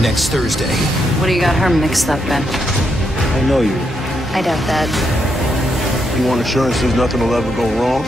next Thursday. What do you got her mixed up in? I know you. I doubt that. You want assurance there's nothing will ever go wrong?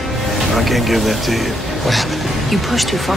I can't give that to you. What happened? You pushed too far.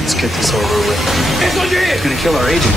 Let's get this over with. It's It's gonna kill our agent.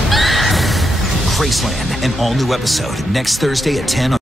Graceland, an all new episode next Thursday at 10 on